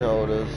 Is.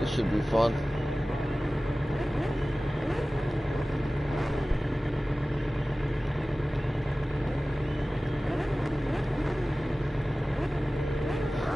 This should be fun.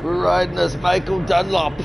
We're riding this Michael Dunlop.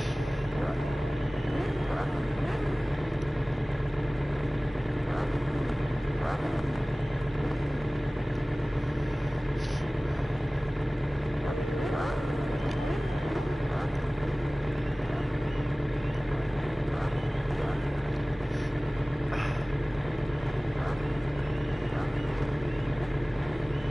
Gonna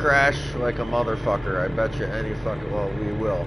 crash like a motherfucker. I bet you any fucking. Well, we will.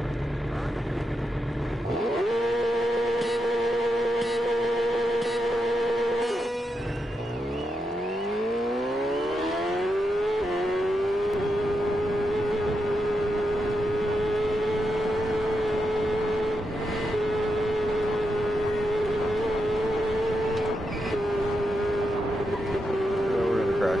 Yeah, we're gonna crash.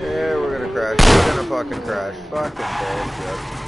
Yeah, we're gonna crash. We're gonna fucking crash. Fucking bullshit.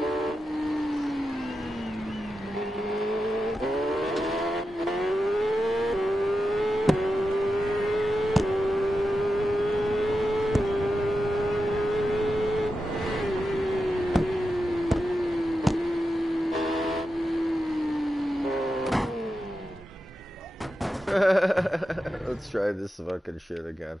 Let's try this fucking shit again.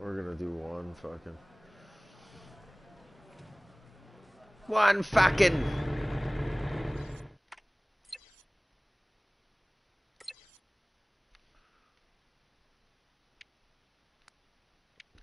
We're gonna do one fucking. One fucking.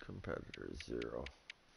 Competitors zero.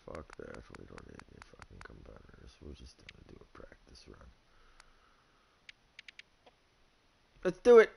Fuck that. We don't need any fucking competitors. We're just gonna do a practice run. Let's do it.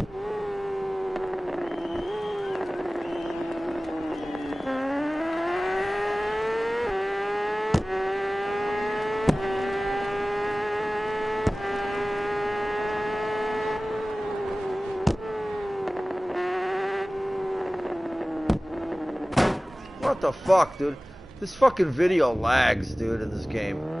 What the fuck, dude? This fucking video lags, dude, in this game.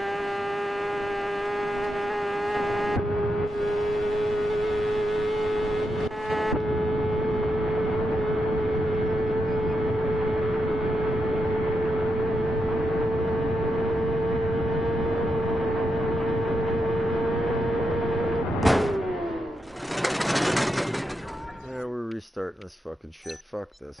restarting this fucking shit. Fuck this.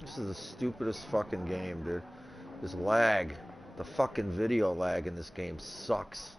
This is the stupidest fucking game, dude. This lag. The fucking video lag in this game sucks.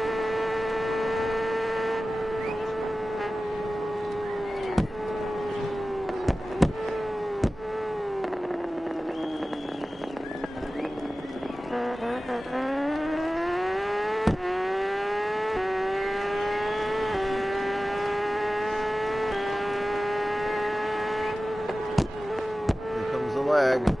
Lag.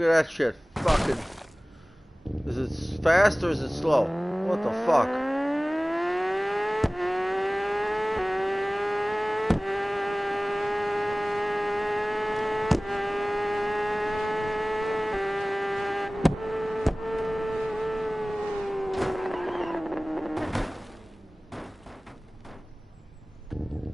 Look at that shit. Fucking. Is it fast or is it slow? What the fuck?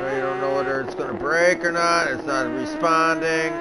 Now you it's gonna break or not. It's not responding.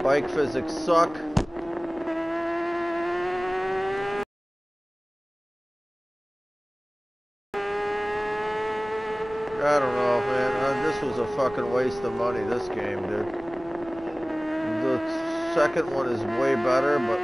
Bike physics suck. I don't know, man. Uh, this was a fucking waste of money, this game, dude. The second one is way better, but...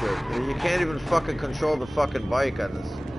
Shit. You can't even fucking control the fucking bike on this.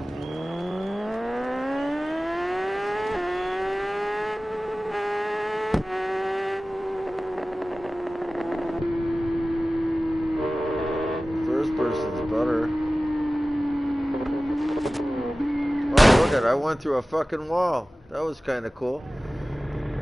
Went through a fucking wall. That was kind of cool.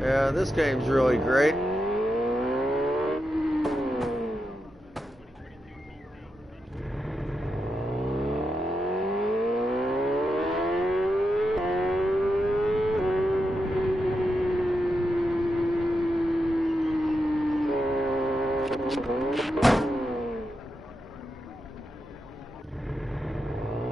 Yeah, this game's really great.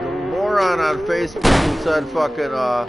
The moron on Facebook and said fucking, uh,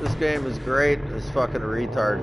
this game is great is fucking a retard.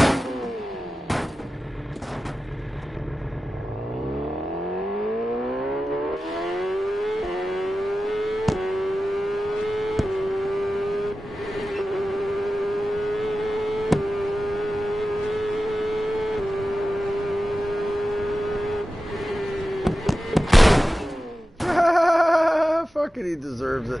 fucking he deserves it.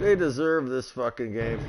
They deserve this fucking game.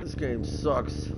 This game sucks.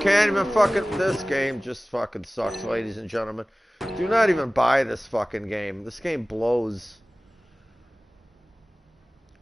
Can't even fucking. This game just fucking sucks, ladies and gentlemen. Do not even buy this fucking game. This game blows.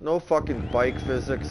No fucking bike physics.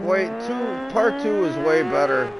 Wait, two part two is way better.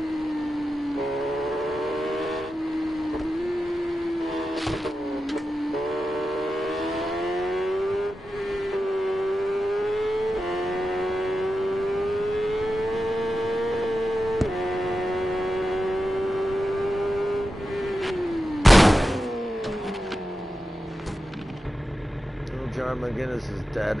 McGuinness is dead.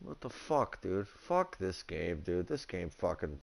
What the fuck, dude? Fuck this game, dude. This game fucking